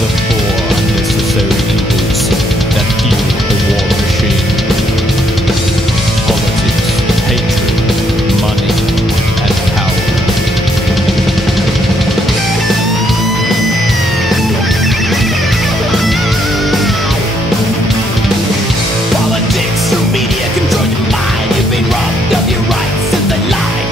coisa.